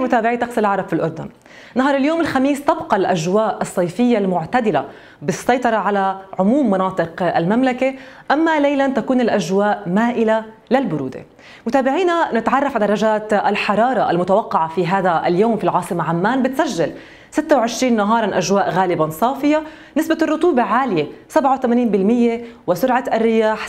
متابعي طقس العرب في الأردن. نهار اليوم الخميس تبقى الأجواء الصيفية المعتدلة بالسيطرة على عموم مناطق المملكة أما ليلا تكون الأجواء مائلة للبرودة. متابعينا نتعرف على درجات الحرارة المتوقعة في هذا اليوم في العاصمة عمان. بتسجل 26 نهارا أجواء غالبا صافية. نسبة الرطوبة عالية 87% وسرعة الرياح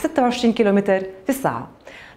26 كم في الساعة.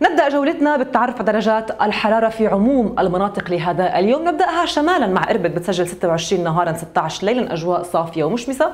نبدأ جولتنا بالتعرف على درجات الحرارة في عموم المناطق لهذا اليوم. نبدأها شمالا مع إربد بتسجل 26 نهارا 16 ليلا أجواء صافية ومشمسة.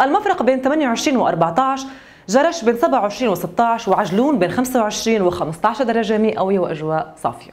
المفرق بين 28 و 14 جرش بين 27 و 16 وعجلون بين 25 و 15 درجة مئوية وأجواء صافية.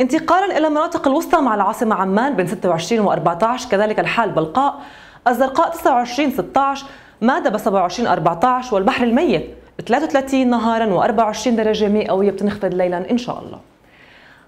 انتقالا إلى المناطق الوسطى مع العاصمة عمان بين 26 و 14 كذلك الحال بلقاء. الزرقاء 29 16 مادة ب 27 14 والبحر الميت 33 نهارا و24 درجة مئوية بتنخفض ليلا إن شاء الله.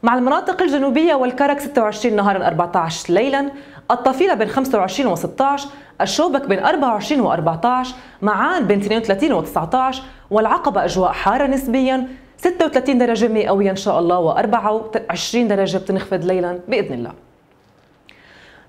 مع المناطق الجنوبية والكرك 26 نهارا 14 ليلا الطفيلة بين 25 و 16 الشوبك بين 24 و 14 معان بين 32 و 19 والعقبة أجواء حارة نسبيا 36 درجة مئوية إن شاء الله و 24 درجة بتنخفض ليلا بإذن الله.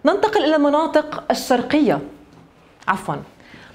ننتقل إلى المناطق الشرقية. عفوا.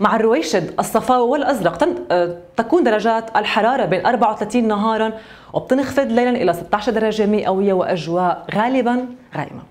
مع الرويشد الصفاوي والأزرق آه، تكون درجات الحرارة بين 34 نهارا وبتنخفض ليلا إلى 16 درجة مئوية وأجواء غالبا غائمه.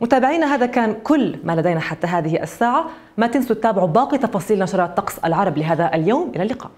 متابعينا هذا كان كل ما لدينا حتى هذه الساعة، ما تنسوا تتابعوا باقي تفاصيل نشرات طقس العرب لهذا اليوم إلى اللقاء.